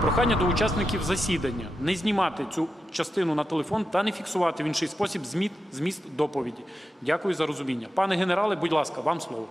Прохання до учасників засідання не знімати цю частину на телефон та не фіксувати в інший спосіб зміст, зміст доповіді. Дякую за розуміння. Пане генерале, будь ласка, вам слово.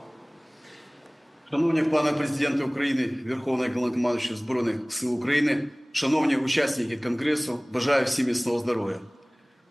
Шановні пане президенте України, Верховний Головнокомандуючий Збройних сил України, шановні учасники Конгресу, бажаю всім міцного здоров'я.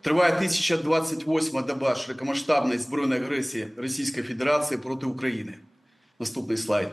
Триває 1028 доба широкомасштабної збройної агресії Російської Федерації проти України. Наступний слайд.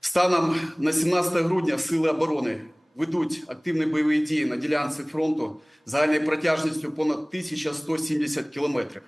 Станом на 17 грудня Сили оборони ведуть активні бойові дії на ділянці фронту загальною протяжністю понад 1170 кілометрів.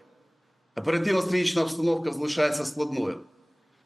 Оперативно-стратегічна обстановка залишається складною.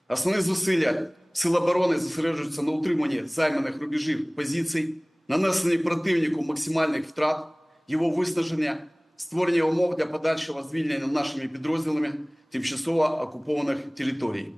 Основні зусилля Сил оборони зосереджуються на утриманні займаних рубежів позицій, нанесенні противнику максимальних втрат, його виснаження, створення умов для подальшого звільнення нашими підрозділами тимчасово окупованих територій.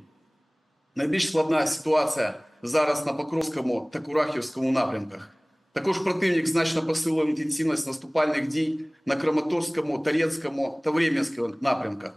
Найбільш складна ситуація зараз на Покровському та Курахівському напрямках. Також противник значно посилив інтенсивність наступальних дій на Краматорському, Торецькому та Временському напрямках,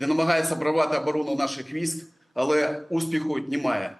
де намагається прорвати оборону наших військ, але успіху немає.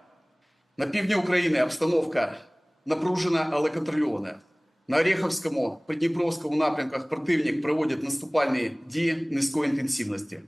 На півдні України обстановка напружена, але контрольована. На Ореховському, Придніпровському напрямках противник проводить наступальні дії низької інтенсивності.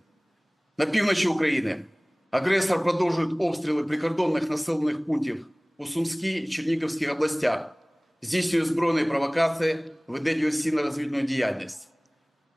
На півночі України агресор продовжує обстріли прикордонних населених пунктів у Сумській і Чернігівській областях, здійснює збройні провокації, веде диверсійно-розвідну діяльність.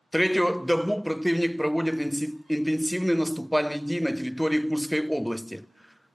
Третю добу противник проводить інтенсивні наступальні дії на території Курської області.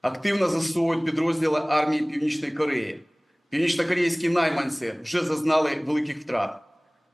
Активно засовують підрозділи армії Північної Кореї. Північнокорейські найманці вже зазнали великих втрат.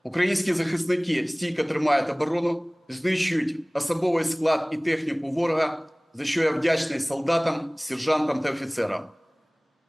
Українські захисники стійко тримають оборону, знищують особовий склад і техніку ворога, за що я вдячний солдатам, сержантам та офіцерам.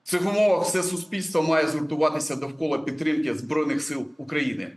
В цих умовах все суспільство має згуртуватися довкола підтримки Збройних сил України.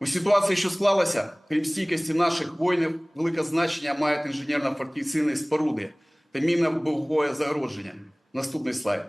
У ситуації, що склалася, крім стійкості наших воїнів, велике значення мають інженерно-фортифікаційні споруди та мінно-вибухове загородження. Наступний слайд.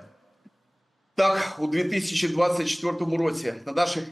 Так, у 2024 році на наших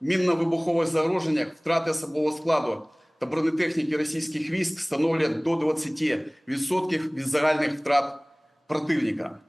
мінно-вибухових загроженнях втрати особового складу та бронетехніки російських військ становлять до 20% від загальних втрат противника.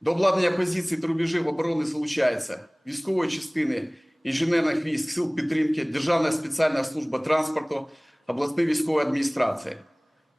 До обладнання позицій та рубежів оборони залучаються військової частини інженерних військ, сил підтримки, Державна спеціальна служба транспорту, обласні військові адміністрації.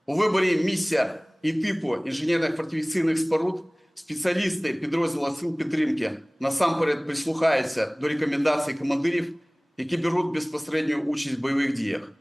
У виборі місця і типу інженерних фортифікаційних споруд спеціалісти підрозділу сил підтримки насамперед прислухаються до рекомендацій командирів, які беруть безпосередню участь в бойових діях.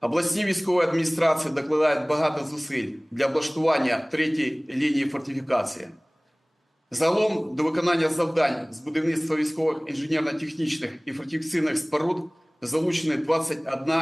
Обласні військові адміністрації докладають багато зусиль для облаштування третьої лінії фортифікації. Загалом до виконання завдань з будівництва військових інженерно-технічних і фортифікаційних споруд залучені 21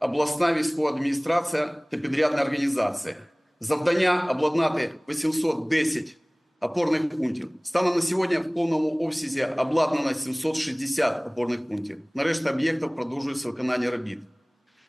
обласна військова адміністрація та підрядна організація. Завдання обладнати 810 опорних пунктів. Станом на сьогодні в повному обсязі обладнано 760 опорних пунктів. Нарешті об'єктів продовжується виконання робіт.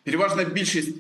Переважна більшість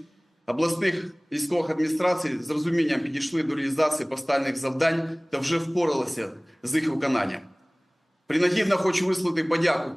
обласних військових адміністрацій з розумінням підійшли до реалізації поставлених завдань та вже впоралися з їх виконанням. Принагідно хочу висловити подяку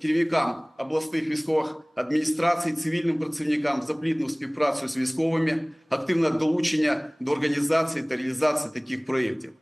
керівникам обласних військових адміністрацій, цивільним працівникам за плідну співпрацю з військовими, активне долучення до організації та реалізації таких проєктів.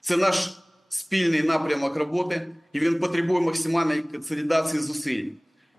Це наш спільний напрямок роботи, і він потребує максимальної консолідації зусиль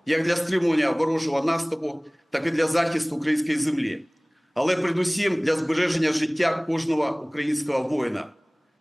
як для стримування ворожого наступу, так і для захисту української землі, але передусім для збереження життя кожного українського воїна.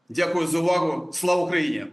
Дякую за увагу. Слава Україні!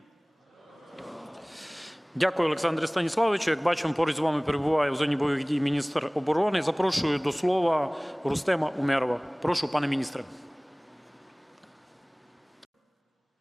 Дякую, Олександре Станіславовичу. Як бачимо, поруч з вами перебуває в зоні бойових дій міністр оборони. Запрошую до слова Рустема Умерова. Прошу, пане міністре.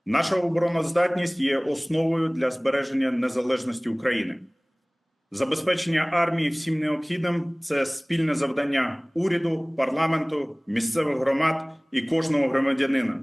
Наша обороноздатність є основою для збереження незалежності України. Забезпечення армії всім необхідним це спільне завдання уряду, парламенту, місцевих громад і кожного громадянина.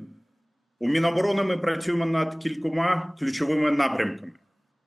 У Міноборони ми працюємо над кількома ключовими напрямками.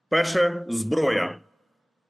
Перше зброя.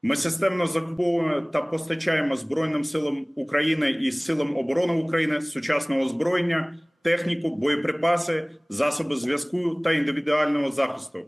Ми системно закуповуємо та постачаємо Збройним силам України і силам оборони України сучасного озброєння, техніку, боєприпаси, засоби зв'язку та індивідуального захисту.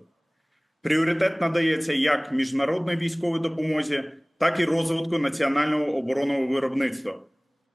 Пріоритет надається як міжнародній військовій допомозі, так і розвитку національного оборонного виробництва.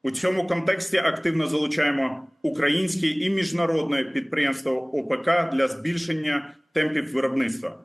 У цьому контексті активно залучаємо українське і міжнародне підприємство ОПК для збільшення темпів виробництва.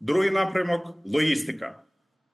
Другий напрямок логістика.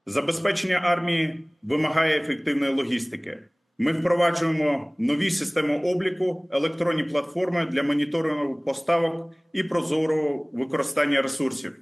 Забезпечення армії вимагає ефективної логістики. Ми впроваджуємо нові системи обліку, електронні платформи для моніторингу поставок і прозорого використання ресурсів.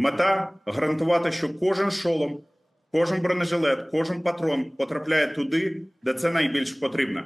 Мета гарантувати, що кожен шолом, кожен бронежилет, кожен патрон потрапляє туди, де це найбільш потрібно.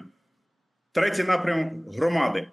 Третій напрямок громади.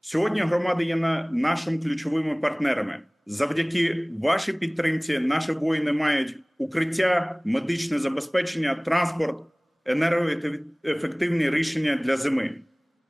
Сьогодні громади є нашими ключовими партнерами. Завдяки вашій підтримці наші воїни мають укриття, медичне забезпечення, транспорт, енергоефективні рішення для зими.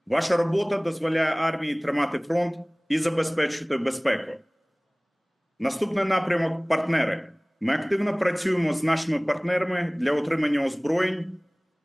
Ваша робота дозволяє армії тримати фронт і забезпечити безпеку. Наступний напрямок партнери. Ми активно працюємо з нашими партнерами для отримання озброєнь.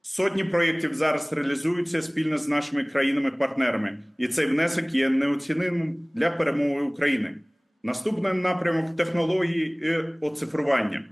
Сотні проєктів зараз реалізуються спільно з нашими країнами-партнерами, і цей внесок є неоціненим для перемоги України. Наступний напрямок технології і оцифрування.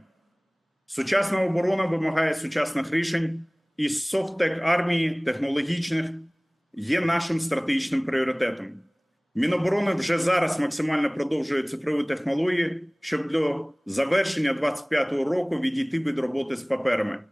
Сучасна оборона вимагає сучасних рішень, і софттек армії технологічних є нашим стратегічним пріоритетом. Міноборони вже зараз максимально продовжує цифрові технології, щоб до завершення 2025 року відійти від роботи з паперами.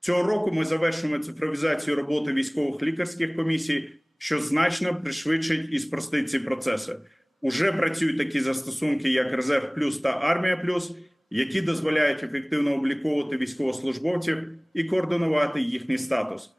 Цього року ми завершуємо цифровізацію роботи військових лікарських комісій, що значно пришвидшить і спростить ці процеси. Уже працюють такі застосунки, як Резерв Плюс та Армія Плюс, які дозволяють ефективно обліковувати військовослужбовців і координувати їхній статус.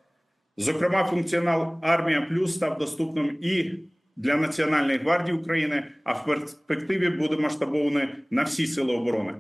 Зокрема, функціонал Армія Плюс став доступним і для Національної гвардії України, а в перспективі буде масштабований на всі сили оборони.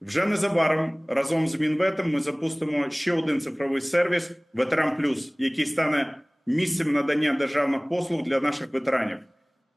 Вже незабаром разом з Мінветом ми запустимо ще один цифровий сервіс Ветеран Плюс, який стане місцем надання державних послуг для наших ветеранів.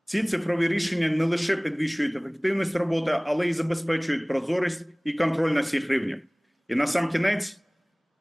Ці цифрові рішення не лише підвищують ефективність роботи, але й забезпечують прозорість і контроль на всіх рівнях. І на сам кінець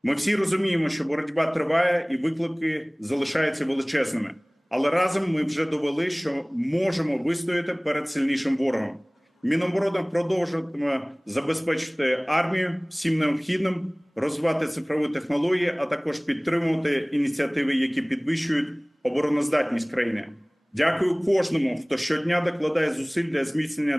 ми всі розуміємо, що боротьба триває і виклики залишаються величезними. Але разом ми вже довели, що можемо вистояти перед сильнішим ворогом. Міноборони продовжуватиме забезпечити армію всім необхідним, розвивати цифрові технології, а також підтримувати ініціативи, які підвищують обороноздатність країни. Дякую кожному, хто щодня докладає зусиль для зміцнення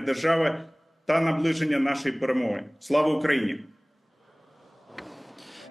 держави та наближення нашої перемоги. Слава Україні!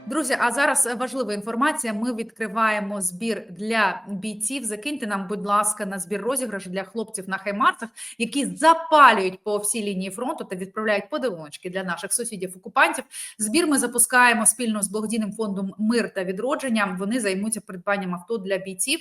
Друзі, а зараз важлива інформація. Ми відкриваємо збір для бійців. Закиньте нам, будь ласка, на збір розіграш для хлопців на хаймарсах, які запалюють по всій лінії фронту та відправляють подарунки для наших сусідів-окупантів. Збір ми запускаємо спільно з благодійним фондом Мир та відродження. Вони займуться придбанням авто для бійців.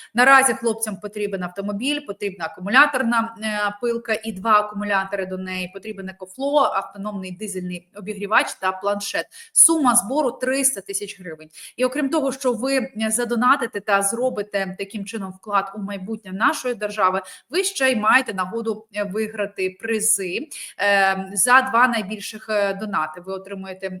Наразі хлопцям потрібен автомобіль, потрібна акумуляторна е, пилка і два акумулятори до неї. Потрібен екофло, автономний дизельний обігрівач та планшет. Сума збору 300 тисяч гривень. І окрім того, що ви задонатите та зробите таким чином вклад у майбутнє нашої держави, ви ще й маєте нагоду е, виграти призи Е, за два найбільших е, донати. Ви отримуєте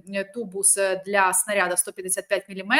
е, тубус е, для снаряда 155 мм,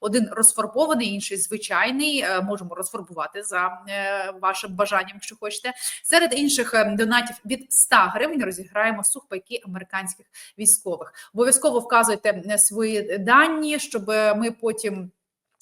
один розфарбований, інший звичайний. Е, Можемо розфарбувати за е, вашим бажанням, якщо хочете. Серед інших е, донатів від 100 гривень розіграємо сухпайки американських військових. Обов'язково вказуйте е, свої дані, щоб ми потім.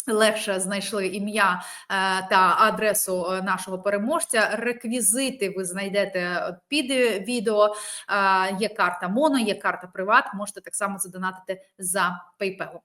Легше знайшли ім'я е, та адресу е, нашого переможця. Реквізити ви знайдете під відео. Е, Є карта Моно, є карта Приват. Можете так само задонатити за PayPal.